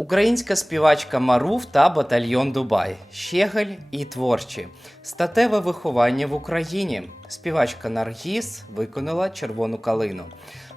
Українська співачка Марув та батальйон Дубай, Щегель і творчі. Статеве виховання в Україні. Співачка Наргіз виконала червону калину.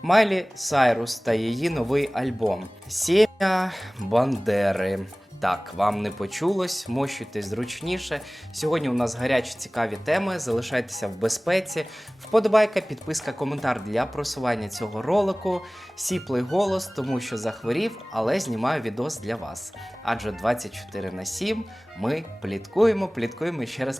Майлі Сайрус та її новий альбом Сім'я Бандери. Так, вам не почулось, мощуйтесь зручніше. Сьогодні у нас гарячі цікаві теми. Залишайтеся в безпеці. Вподобайка, підписка, коментар для просування цього ролику. Сіплий голос, тому що захворів, але знімаю відос для вас. Адже 24 на 7 ми пліткуємо, пліткуємо і ще раз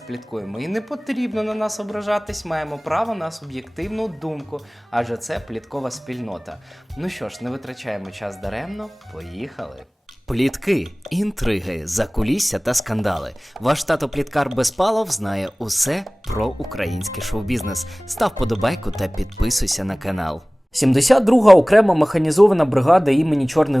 пліткуємо. І не потрібно на нас ображатись, маємо право на суб'єктивну думку, адже це пліткова спільнота. Ну що ж, не витрачаємо час даремно, поїхали. Плітки, інтриги, закулісся та скандали. Ваш тато Пліткар Безпалов знає усе про український шоу-бізнес. Став подобайку та підписуйся на канал. 72-га окрема механізована бригада імені чорних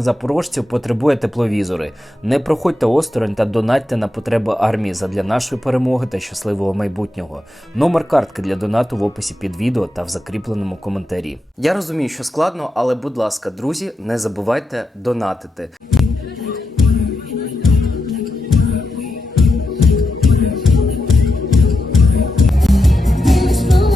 запорожців потребує тепловізори. Не проходьте осторонь та донатьте на потреби армії задля нашої перемоги та щасливого майбутнього. Номер картки для донату в описі під відео та в закріпленому коментарі. Я розумію, що складно, але будь ласка, друзі, не забувайте донатити.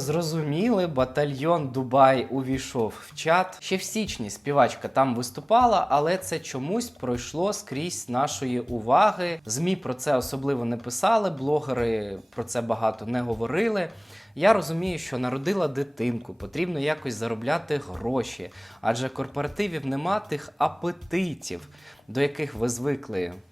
Зрозуміли, батальйон Дубай увійшов в чат. Ще в січні співачка там виступала, але це чомусь пройшло скрізь нашої уваги. ЗМІ про це особливо не писали, блогери про це багато не говорили. Я розумію, що народила дитинку, потрібно якось заробляти гроші, адже корпоративів нема тих апетитів, до яких ви звикли.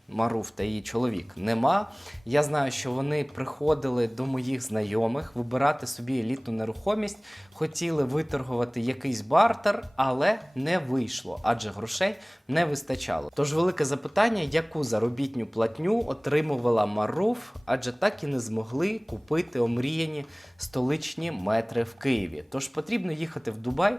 Маруф та її чоловік нема. Я знаю, що вони приходили до моїх знайомих вибирати собі елітну нерухомість, хотіли виторгувати якийсь бартер, але не вийшло, адже грошей не вистачало. Тож велике запитання, яку заробітню платню отримувала Маруф, адже так і не змогли купити омріяні столичні метри в Києві. Тож потрібно їхати в Дубай,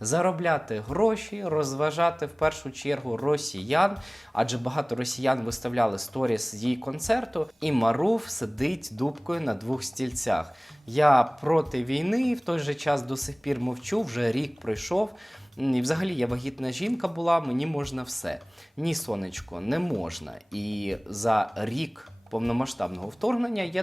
заробляти гроші, розважати в першу чергу росіян, адже багато росіян виставляли сторіс з її концерту, і Маруф сидить дубкою на двох стільцях. Я проти війни в той же час до сих пір мовчу, вже рік пройшов. І взагалі я вагітна жінка була, мені можна все. Ні, сонечко, не можна. І за рік повномасштабного вторгнення, я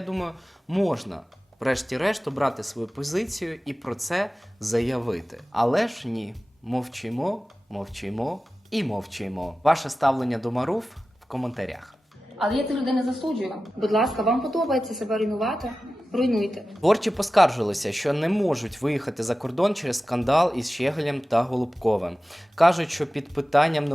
думаю, можна врешті-решт обрати свою позицію і про це заявити. Але ж ні, мовчимо, мовчимо і мовчимо. Ваше ставлення до Маруф в коментарях. Але я цих людей не засуджую. Будь ласка, вам подобається себе руйнувати? Руйнуйте. Творчі поскаржилися, що не можуть виїхати за кордон через скандал із Щегелем та Голубковим. Кажуть, що під питанням не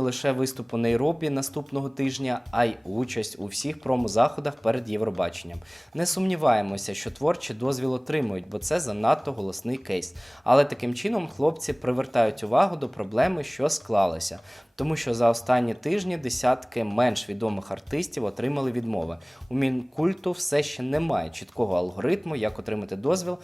лише виступ у Нейробі наступного тижня, а й участь у всіх промозаходах перед Євробаченням. Не сумніваємося, що творчі дозвіл отримують, бо це занадто голосний кейс. Але таким чином хлопці привертають увагу до проблеми, що склалася. Тому що за останні тижні десятки менш відомих артистів отримали відмови. У Мінкульту все ще немає чіткого алгоритму, як отримати дозвіл.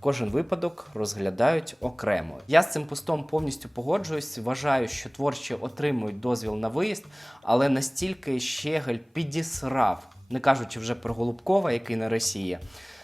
Кожен випадок розглядають окремо. Я з цим постом повністю погоджуюсь. Вважаю, що творчі отримують дозвіл на виїзд, але настільки Щегель підісрав, не кажучи вже про Голубкова, який на Росії,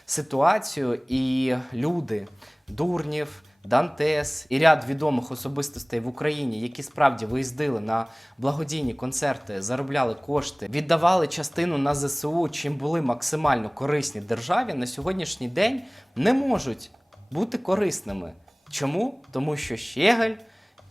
ситуацію і люди, дурнів. Дантес і ряд відомих особистостей в Україні, які справді виїздили на благодійні концерти, заробляли кошти, віддавали частину на ЗСУ, чим були максимально корисні державі, на сьогоднішній день не можуть бути корисними. Чому? Тому що Щегель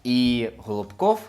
і Голубков,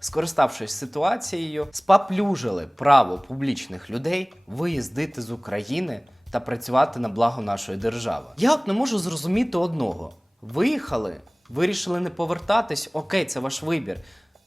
скориставшись ситуацією, спаплюжили право публічних людей виїздити з України та працювати на благо нашої держави. Я от не можу зрозуміти одного. Виїхали, вирішили не повертатись. Окей, це ваш вибір.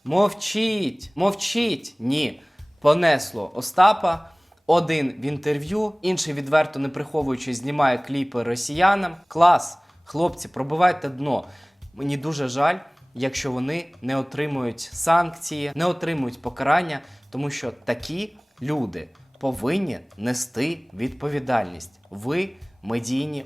Мовчіть, мовчіть. Ні. Понесло Остапа. Один в інтерв'ю, інший відверто не приховуючи, знімає кліпи росіянам. Клас, хлопці, пробивайте дно. Мені дуже жаль, якщо вони не отримують санкції, не отримують покарання, тому що такі люди повинні нести відповідальність. Ви медійні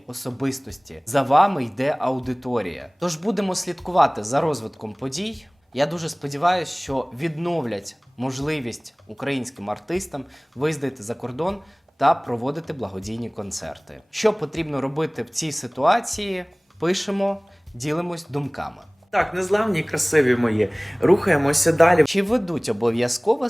особистості. За вами йде аудиторія. Тож будемо слідкувати за розвитком подій. Я дуже сподіваюся, що відновлять можливість українським артистам виїздити за кордон та проводити благодійні концерти. Що потрібно робити в цій ситуації? Пишемо, ділимось думками. Так, незламні красиві мої. Рухаємося далі. Чи ведуть обов'язкове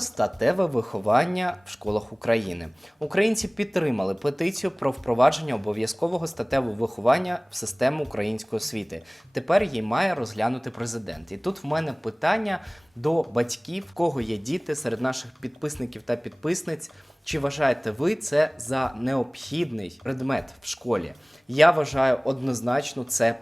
статеве виховання в школах України? Українці підтримали петицію про впровадження обов'язкового статевого виховання в систему української освіти. Тепер її має розглянути президент. І тут в мене питання до батьків, в кого є діти серед наших підписників та підписниць. Чи вважаєте ви це за необхідний предмет в школі? Я вважаю однозначно це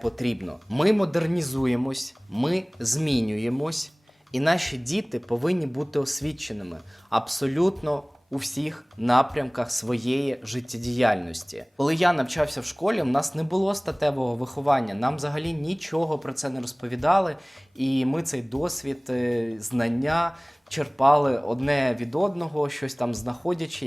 потрібно. Ми модернізуємось, ми змінюємось, і наші діти повинні бути освіченими абсолютно у всіх напрямках своєї життєдіяльності. Коли я навчався в школі, у нас не було статевого виховання. Нам взагалі нічого про це не розповідали, і ми цей досвід, е, знання черпали одне від одного, щось там знаходячи,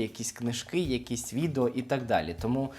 якісь книжки, якісь відео і так далі. Тому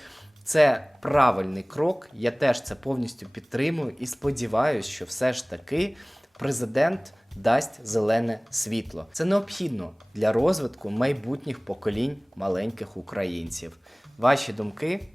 це правильний крок. Я теж це повністю підтримую і сподіваюся, що все ж таки президент дасть зелене світло. Це необхідно для розвитку майбутніх поколінь маленьких українців. Ваші думки?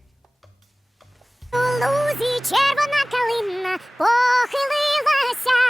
У лузі червона калина похилилася.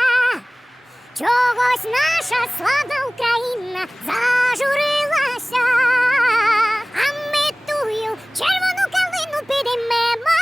Чогось наша славна Україна зажурилася. А ми тую червону калину підіймемо.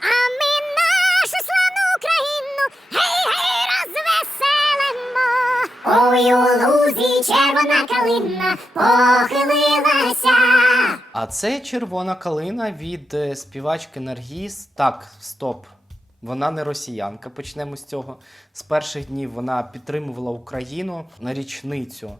А ми нашу славну Україну гей-гей розвеселимо. Ой, у лузі червона калина похилилася. А це червона калина від е, співачки Наргіз. Так, стоп. Вона не росіянка, почнемо з цього. З перших днів вона підтримувала Україну на річницю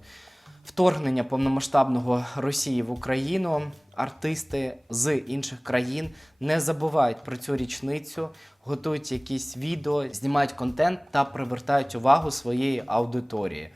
вторгнення повномасштабного Росії в Україну. Артисти з інших країн не забувають про цю річницю, готують якісь відео, знімають контент та привертають увагу своєї аудиторії.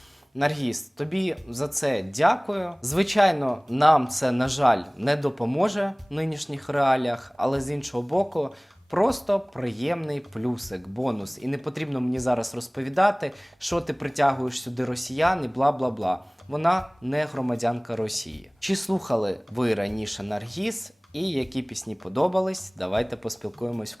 Наргіз, тобі за це дякую. Звичайно, нам це, на жаль, не допоможе в нинішніх реаліях, але з іншого боку, просто приємний плюсик, бонус. І не потрібно мені зараз розповідати, що ти притягуєш сюди росіян і бла бла бла. Вона не громадянка Росії. Чи слухали ви раніше Наргіз і які пісні подобались? Давайте поспілкуємось в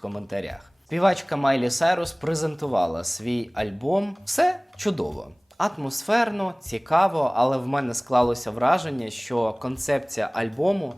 коментарях. Співачка Майлі Сайрус презентувала свій альбом. Все чудово. Атмосферно, цікаво, але в мене склалося враження, що концепція альбому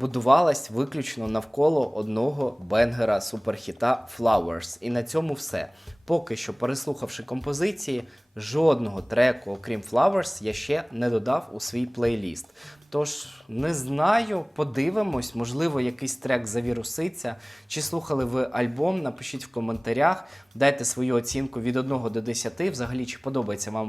будувалась виключно навколо одного бенгера суперхіта Flowers. І на цьому все. Поки що, переслухавши композиції, жодного треку, окрім Flowers, я ще не додав у свій плейліст. Тож не знаю, подивимось, можливо, якийсь трек завіруситься. Чи слухали ви альбом? Напишіть в коментарях, дайте свою оцінку від 1 до 10. Взагалі, чи подобається вам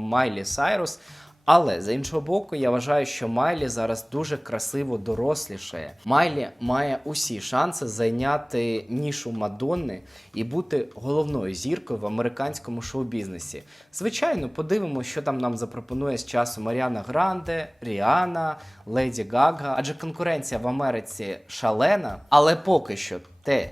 Майлі Сайрус. Але з іншого боку, я вважаю, що Майлі зараз дуже красиво дорослішає. Майлі має усі шанси зайняти нішу Мадонни і бути головною зіркою в американському шоу-бізнесі. Звичайно, подивимося, що там нам запропонує з часу Маріана Гранде, Ріана, Леді Гага, адже конкуренція в Америці шалена. Але поки що те,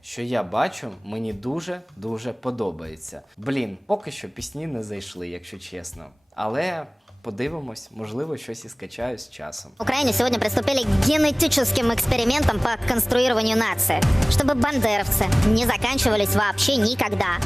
що я бачу, мені дуже дуже подобається. Блін, поки що пісні не зайшли, якщо чесно. Але подивимось, можливо, щось і скачаю з часом. В Украине сегодня приступили к генетическим экспериментам по конструированию нации, чтобы бандеровцы не заканчивались вообще никогда.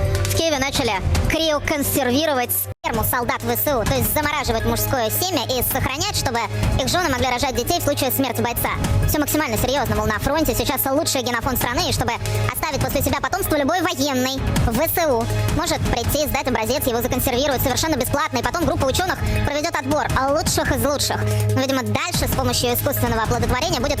В Киеве начали криоконсервировать сперму солдат ВСУ, то есть замораживать мужское семя и сохранять, чтобы их жены могли рожать детей в случае смерти бойца. Все максимально серьезно, мол, на фронте сейчас лучший генофонд страны, и чтобы оставить после себя потомство любой военный в ВСУ может прийти, сдать образец, его законсервировать совершенно бесплатно, и потом группа ученых проведет отбор лучших из лучших. Но, видимо, дальше с помощью искусственного оплодотворения будет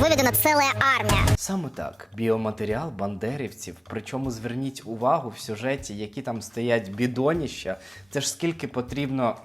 выведена целая армия. Саме так, біоматеріал бандерівців. Причому зверніть увагу в сюжеті, які там стоять бідоніща. Це ж скільки потрібно,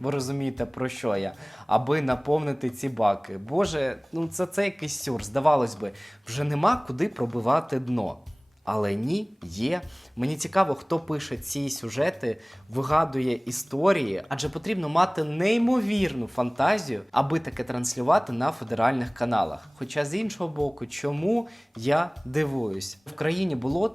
ви розумієте про що я, аби наповнити ці баки. Боже, ну це, це якийсь сюр. Здавалось би, вже нема куди пробивати дно. Але ні, є. Мені цікаво, хто пише ці сюжети, вигадує історії, адже потрібно мати неймовірну фантазію, аби таке транслювати на федеральних каналах. Хоча з іншого боку, чому я дивуюсь, в країні було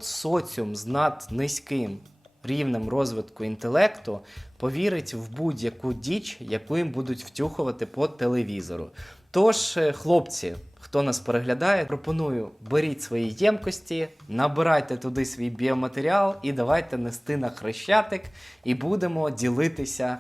соціум з наднизьким рівнем розвитку інтелекту повірить в будь-яку діч, яку їм будуть втюхувати по телевізору. Тож, е, хлопці, хто нас переглядає, пропоную беріть свої ємкості, набирайте туди свій біоматеріал і давайте нести на хрещатик і будемо ділитися.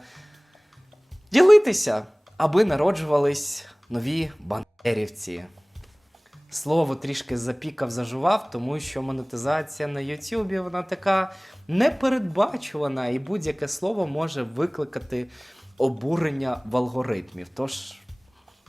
Ділитися, аби народжувались нові бандерівці. Слово трішки запікав, зажував, тому що монетизація на Ютубі вона така непередбачувана, і будь-яке слово може викликати обурення в алгоритмів. Тож,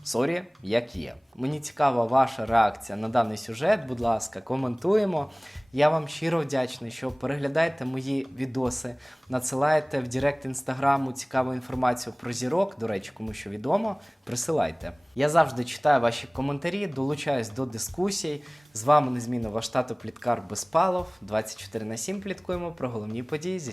сорі, як є. Мені цікава ваша реакція на даний сюжет. Будь ласка, коментуємо. Я вам щиро вдячний, що переглядаєте мої відоси, надсилаєте в Директ інстаграму цікаву інформацію про зірок. До речі, кому що відомо, присилайте. Я завжди читаю ваші коментарі, долучаюсь до дискусій. З вами незмінно ваш тато Пліткар Безпалов. 24 на 7 пліткуємо про головні події зі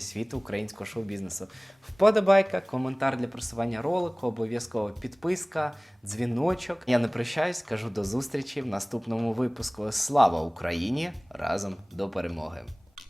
світу українського шоу-бізнесу. Вподобайка, коментар для просування ролику, обов'язково підписка, дзвіночок. Я не прощаюсь, кажу до зустрічі в наступному випуску. Слава Україні! Разом до перемоги!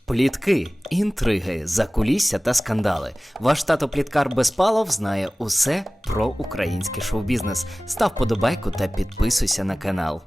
Плітки, інтриги, закулісся та скандали. Ваш тато Пліткар Безпалов знає усе про український шоу-бізнес. Став подобайку та підписуйся на канал.